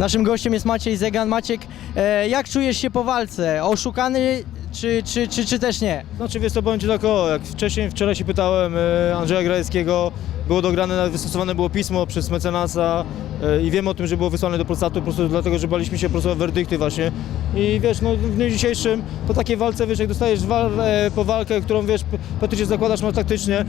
Naszym gościem jest Maciej Zegan. Maciek, e, jak czujesz się po walce? Oszukany czy, czy, czy, czy też nie? Znaczy wiesz co, powiem Ci tak o, jak wcześniej, wczoraj się pytałem e, Andrzeja Grajewskiego, było dograne, wystosowane było pismo przez mecenasa e, i wiem o tym, że było wysłane do Polsatu po prostu dlatego, że baliśmy się po prostu o werdykty właśnie. I wiesz, no w dniu dzisiejszym po takiej walce, wiesz, jak dostajesz wal, e, po walkę, którą wiesz, praktycznie zakładasz no, taktycznie,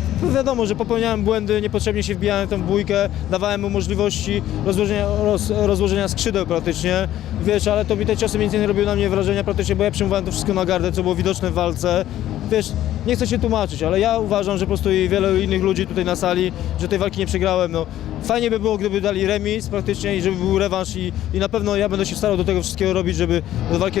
to wiadomo, że popełniałem błędy, niepotrzebnie się wbijałem w tę bójkę, dawałem mu możliwości rozłożenia, roz, rozłożenia skrzydeł praktycznie, wiesz, ale to mi te ciosy między innymi robiły na mnie wrażenia praktycznie, bo ja przyjmowałem to wszystko na gardę, co było widoczne w walce, wiesz, nie chcę się tłumaczyć, ale ja uważam, że po prostu i wielu innych ludzi tutaj na sali, że tej walki nie przegrałem, no. Fajnie by było, gdyby dali remis praktycznie i żeby był rewanż i, i na pewno ja będę się starał do tego wszystkiego robić, żeby do walki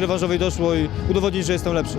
rewanżowej doszło i udowodnić, że jestem lepszy.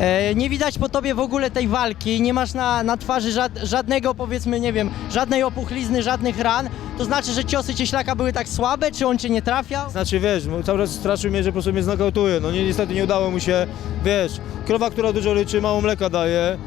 E, nie widać po tobie w ogóle tej walki, nie masz na, na twarzy żad, żadnego, powiedzmy, nie wiem, żadnej opuchlizny, żadnych ran. To znaczy, że ciosy cieślaka były tak słabe, czy on cię nie trafiał? Znaczy wiesz, cały czas straszył mnie, że po prostu mnie znokautuje. No ni- niestety nie udało mu się. Wiesz, krowa, która dużo ryczy, mało mleka daje.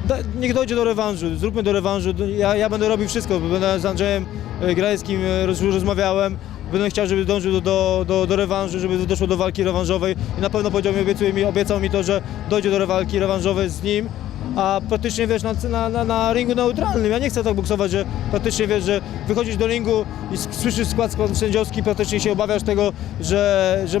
Da, niech dojdzie do rewanżu, zróbmy do rewanżu. Ja, ja będę robił wszystko, będę z Andrzejem e, Grajskim e, roz, rozmawiałem. Będę chciał, żeby dążył do, do, do, do rewanżu, żeby doszło do walki rewanżowej i na pewno powiedział mi, obiecuje mi, obiecał mi to, że dojdzie do walki rewanżowej z nim. A praktycznie wiesz, na, na, na, ringu neutralnym, ja nie chcę tak boksować, że praktycznie wiesz, że wychodzisz do ringu i słyszysz skład, skład sędziowski, praktycznie się obawiasz tego, że, że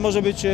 może być e,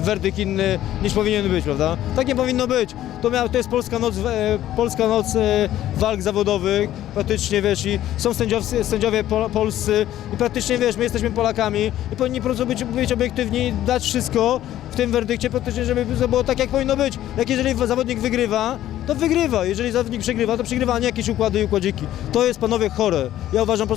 werdykt inny niż powinien być, prawda? Tak nie powinno być. To, miał, to jest Polska Noc, e, Polska Noc e, walk zawodowych, praktycznie wiesz, i są sędziowcy, sędziowie pol, polscy i praktycznie wiesz, my jesteśmy Polakami i powinni po prostu być, być obiektywni, dać wszystko w tym werdykcie, praktycznie, żeby to było tak, jak powinno być. Jak jeżeli zawodnik wygrywa, to wygrywa. Jeżeli zawodnik przegrywa, to przegrywa, a nie jakieś układy i układziki. To jest, panowie, chore. Ja uważam po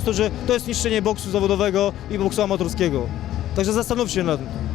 prostu, że to jest niszczenie boksu zawodowego i boksu amatorskiego. Także zastanówcie się nad tym.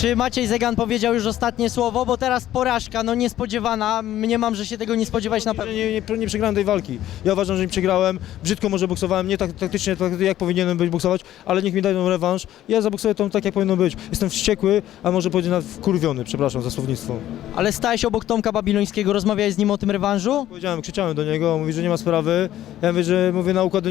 Czy Maciej Zegan powiedział już ostatnie słowo? Bo teraz porażka, no niespodziewana. Mniemam, że się tego nie spodziewać na pewno. Nie, nie, nie przegrałem tej walki. Ja uważam, że nie przegrałem. Brzydko może boksowałem, nie tak taktycznie, tak jak powinienem być boksować, ale niech mi dają rewanż. Ja zaboksuję to tak, jak powinno być. Jestem wściekły, a może powiedzieć nawet wkurwiony, przepraszam za słownictwo. Ale stałeś obok Tomka Babilońskiego, rozmawiałeś z nim o tym rewanżu? Powiedziałem, krzyczałem do niego, mówi, że nie ma sprawy. Ja mówię, że mówię, na układy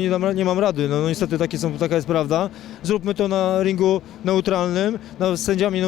nie, dam, nie mam rady. No, no niestety takie są, taka jest prawda. Zróbmy to na ringu neutralnym, na, z sędziami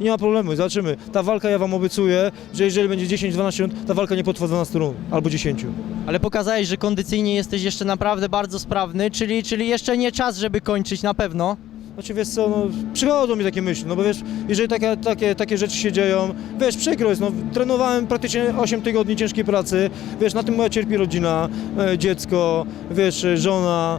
i nie ma problemu, zobaczymy. Ta walka, ja wam obiecuję, że jeżeli będzie 10-12 rund, ta walka nie potrwa 12 rund, albo 10. Ale pokazałeś, że kondycyjnie jesteś jeszcze naprawdę bardzo sprawny, czyli, czyli jeszcze nie czas, żeby kończyć na pewno. Znaczy wiesz co, no, przychodzą mi takie myśli, no bo wiesz, jeżeli takie, takie, rzeczy się dzieją, wiesz, przykro jest, no, trenowałem praktycznie 8 tygodni ciężkiej pracy, wiesz, na tym moja cierpi rodzina, e, dziecko, wiesz, e, żona,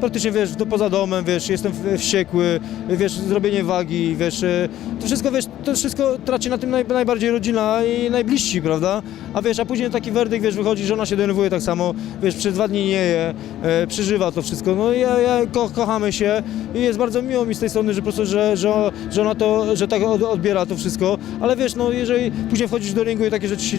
praktycznie, wiesz, to poza domem, wiesz, jestem w- wściekły, wiesz, zrobienie wagi, wiesz, e, to wszystko, wiesz, to wszystko traci na tym naj, najbardziej rodzina i najbliżsi, prawda, a wiesz, a później taki werdykt, wiesz, wychodzi, żona się denerwuje tak samo, wiesz, przez dwa dni nie je, e, przeżywa to wszystko, no ja, ja ko, kochamy się i jest bardzo miło mi z tej strony, że po prostu, że, że, że ona to, że tak od, odbiera to wszystko, ale wiesz, no jeżeli później wchodzisz do ringu i takie rzeczy się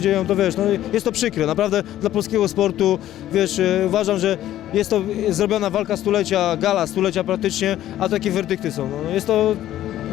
dzieją, to wiesz, no jest to przykre, naprawdę dla polskiego sportu, wiesz, e, uważam, że jest to zrobiona walka stulecia, gala stulecia praktycznie, a takie werdykty są, no jest to,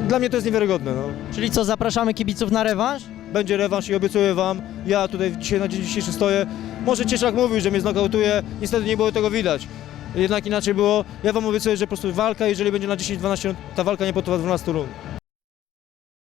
dla mnie to jest niewiarygodne, no. Czyli co, zapraszamy kibiców na rewanż? Będzie rewanż i obiecuję wam, ja tutaj dzisiaj na dzień dzisiejszy stoję, może Cieszak mówił, że mnie znokautuje, niestety nie było tego widać. Jednak inaczej było, ja wam obiecuję, że po prostu walka, jeżeli będzie na 10-12 rund, ta walka nie potrwa 12 rund.